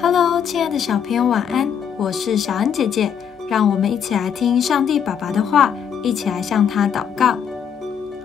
Hello，亲爱的小朋友，晚安！我是小恩姐姐，让我们一起来听上帝爸爸的话，一起来向他祷告。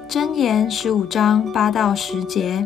箴言十五章八到十节：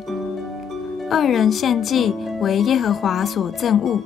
恶人献祭为耶和华所憎恶，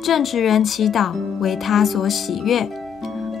正直人祈祷为他所喜悦。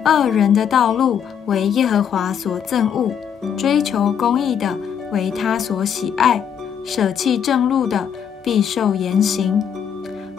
恶人的道路为耶和华所憎恶，追求公义的为他所喜爱，舍弃正路的必受严刑。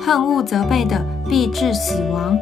恨恶责备的，必致死亡。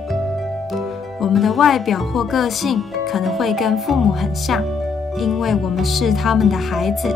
我们的外表或个性可能会跟父母很像，因为我们是他们的孩子。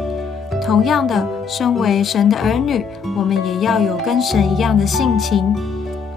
同样的，身为神的儿女，我们也要有跟神一样的性情。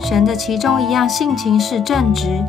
神的其中一样性情是正直，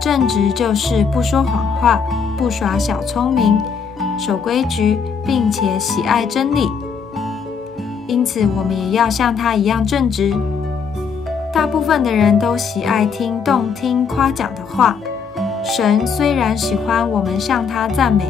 正直就是不说谎话，不耍小聪明，守规矩，并且喜爱真理。因此，我们也要像他一样正直。大部分的人都喜爱听动听夸奖的话。神虽然喜欢我们向他赞美，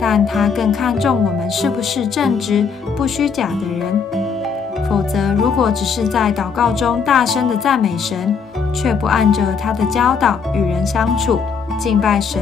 但他更看重我们是不是正直、不虚假的人。否则，如果只是在祷告中大声的赞美神，却不按着他的教导与人相处、敬拜神，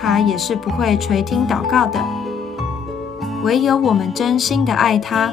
他也是不会垂听祷告的。唯有我们真心的爱他，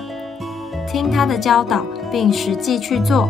听他的教导，并实际去做。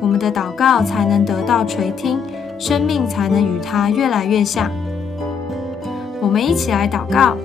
我们的祷告才能得到垂听，生命才能与他越来越像。我们一起来祷告：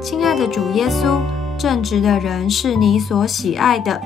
亲爱的主耶稣，正直的人是你所喜爱的，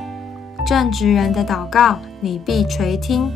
正直人的祷告你必垂听。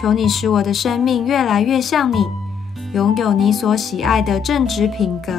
求你使我的生命越来越像你，拥有你所喜爱的正直品格。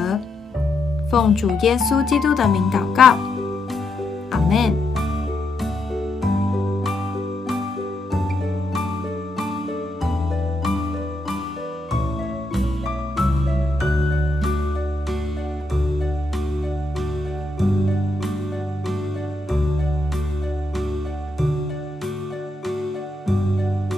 奉主耶稣基督的名祷告，